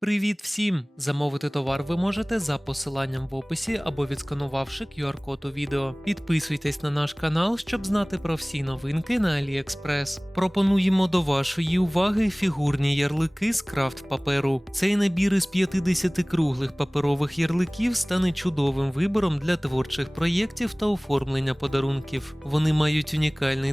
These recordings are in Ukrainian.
Привіт всім! Замовити товар ви можете за посиланням в описі або відсканувавши QR-код у відео. Підписуйтесь на наш канал, щоб знати про всі новинки на AliExpress. Пропонуємо до вашої уваги фігурні ярлики з крафт паперу. Цей набір із 50 круглих паперових ярликів стане чудовим вибором для творчих проєктів та оформлення подарунків. Вони мають унікальний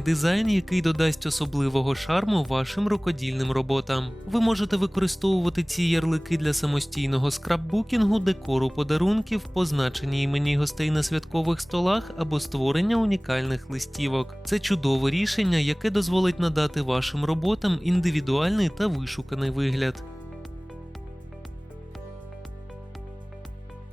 дизайн, який додасть особливого шарму вашим рукодільним роботам. Ви можете використовувати ці ярлики для самостійного скраббукінгу, декору подарунків, позначення імені гостей на святкових столах або створення унікальних листівок. Це чудове рішення, яке дозволить надати вашим роботам індивідуальний та вишуканий вигляд.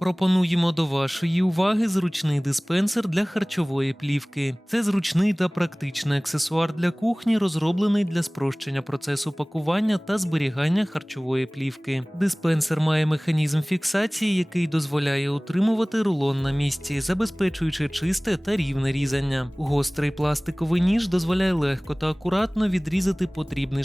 Пропонуємо до вашої уваги зручний диспенсер для харчової плівки. Це зручний та практичний аксесуар для кухні, розроблений для спрощення процесу пакування та зберігання харчової плівки. Диспенсер має механізм фіксації, який дозволяє утримувати рулон на місці, забезпечуючи чисте та рівне різання. Гострий пластиковий ніж дозволяє легко та акуратно відрізати потрібний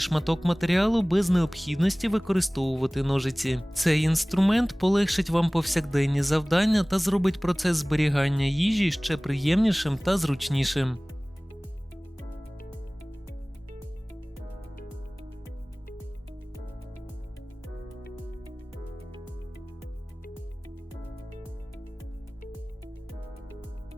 шматок матеріалу без необхідності використовувати ножиці. Цей інструмент полегшить вам повсякденні завдання та зробить процес зберігання їжі ще приємнішим та зручнішим.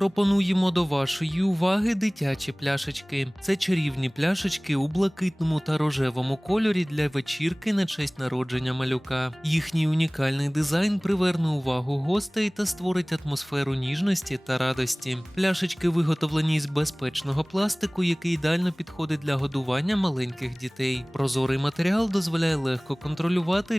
Пропонуємо до вашої уваги дитячі пляшечки. Це чарівні пляшечки у блакитному та рожевому кольорі для вечірки на честь народження малюка. Їхній унікальний дизайн приверне увагу гостей та створить атмосферу ніжності та радості. Пляшечки виготовлені з безпечного пластику, який ідеально підходить для годування маленьких дітей. Прозорий матеріал дозволяє легко контролювати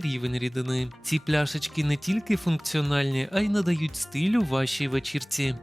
рівень рідини. Ці пляшечки не тільки функціональні, а й надають стилю вашій вечірці.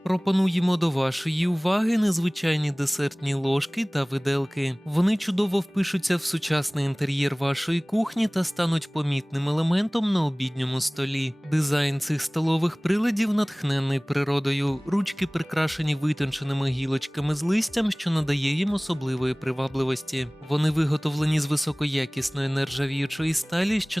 Пропонуємо до вашої уваги незвичайні десертні ложки та виделки. Вони чудово впишуться в сучасний інтер'єр вашої кухні та стануть помітним елементом на обідньому столі. Дизайн цих столових приладів натхнений природою. Ручки прикрашені витонченими гілочками з листям, що надає їм особливої привабливості. Вони виготовлені з високоякісної нержавіючої сталі, що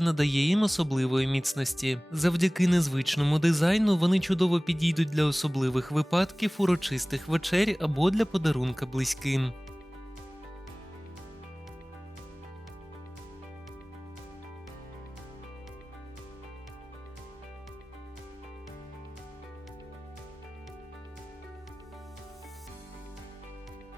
надає їм особливої міцності. Завдяки незвичному дизайну вони чудово підійдуть для особливих випадків урочистих вечерь або для подарунка близьким.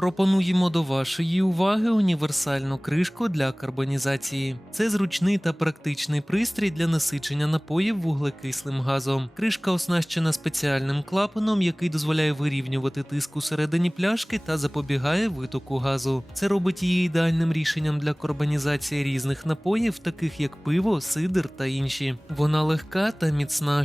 Пропонуємо до вашої уваги універсальну кришку для карбонізації. Це зручний та практичний пристрій для насичення напоїв вуглекислим газом. Кришка оснащена спеціальним клапаном, який дозволяє вирівнювати тиск у середині пляшки та запобігає витоку газу. Це робить її ідеальним рішенням для карбонізації різних напоїв, таких як пиво, сидр та інші. Вона легка та міцна,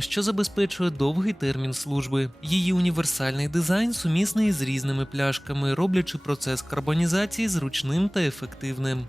що забезпечує довгий термін служби. Її універсальний дизайн сумісний з різними пляшками, роблячи процес карбонізації зручним та ефективним.